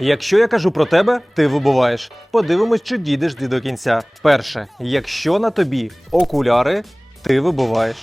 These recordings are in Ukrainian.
Якщо я кажу про тебе, ти вибуваєш. Подивимось, чи дійдеш ти до кінця. Перше, якщо на тобі окуляри, ти вибуваєш.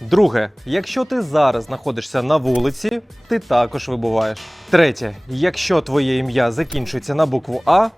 Друге, якщо ти зараз знаходишся на вулиці, ти також вибуваєш. Третє, якщо твоє ім'я закінчується на букву А,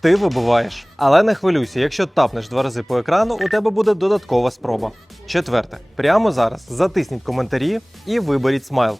ти вибуваєш. Але не хвилюйся, якщо тапнеш два рази по екрану, у тебе буде додаткова спроба. Четверте, прямо зараз затисніть коментарі і виберіть смайл.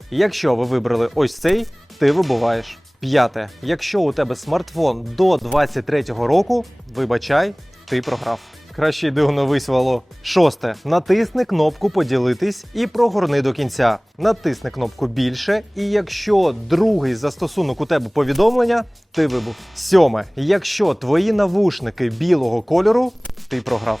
Якщо ви вибрали ось цей, ти вибуваєш. П'яте. Якщо у тебе смартфон до 23-го року, вибачай, ти програв. Краще йди у новий свало. Шосте. Натисни кнопку поділитись і прогорни до кінця. Натисни кнопку більше, і якщо другий застосунок у тебе повідомлення, ти вибув. Сьоме. Якщо твої навушники білого кольору, ти програв.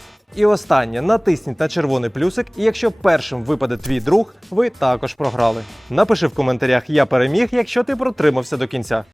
І останнє, натисніть на червоний плюсик, і якщо першим випаде твій друг, ви також програли. Напиши в коментарях Я переміг, якщо ти протримався до кінця.